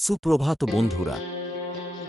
সুপ্রভাত বন্ধুরা।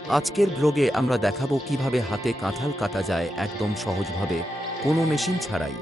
আজকের ব্লগে আমরা দেখাবো কীভাবে হাতে কাঁঠাল কাটা যায় একদম সহজভাবে, কোনো মেশিন ছাড়াই।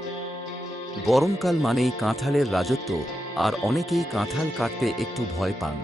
গরমকাল মানেই কাঁঠালের রাজত্ব, আর অনেকেই কাঁঠাল কাটতে একটু ভয় পান।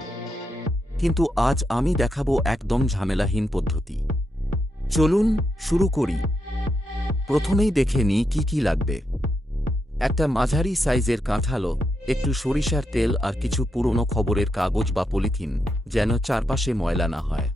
কিন্তু আজ আমি দেখাবো একদম ঝামেলাহীন পদ্ধতি। চলুন শুরু করি। প্রথমেই দেখে নিই কি কি লাগবে। একটা মাঝারি সাইজের কাঁঠালও একটু সরিষার তেল আর কিছু পুরনো খবরের কাগজ বা পলিথিন, যেন চারপাশে ময়লা না হয়।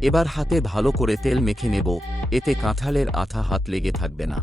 এবার হাতে ভালো করে তেল মেখে নেব, এতে কাঁঠালের আঠা হাত লেগে থাকবে না।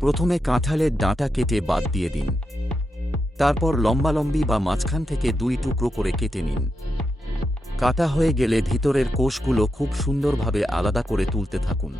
প্রথমে কাঁঠালের ডাঁটা কেটে বাদ দিয়ে দিন। তারপর লম্বালম্বি বা মাঝখান থেকে দুই টুকরো করে কেটে নিন। কাটা হয়ে গেলে ভিতরের কোষগুলো খুব সুন্দরভাবে আলাদা করে তুলতে থাকুন।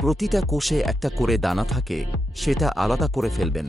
প্রতিটা কোষে একটা করে দানা থাকে, সেটা আলাদা করে ফেলবেন।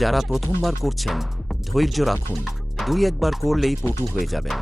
যারা প্রথমবার করছেন, ধৈর্য রাখুন। দুই একবার করলেই পটু হয়ে যাবেন।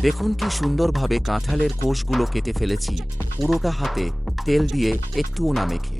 দেখুন কি সুন্দরভাবে কাঁঠালের কোষগুলো কেটে ফেলেছি, পুরোটা হাতে তেল দিয়ে একটুও না মেখে।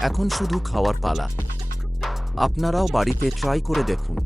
এখন শুধু খাওয়ার পালা। আপনারাও বাড়িতে ট্রাই করে দেখুন।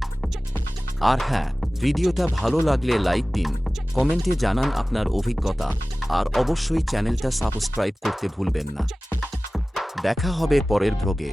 আর হ্যাঁ ভিডিওটা ভালো লাগলে লাইক দিন, কমেন্টে জানান আপনার অভিজ্ঞতা, আর অবশ্যই চ্যানেলটা সাবস্ক্রাইব করতে ভুলবেন না। দেখা হবে পরের ভ্লগে।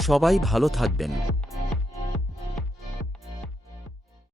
সবাই ভালো থাকবেন।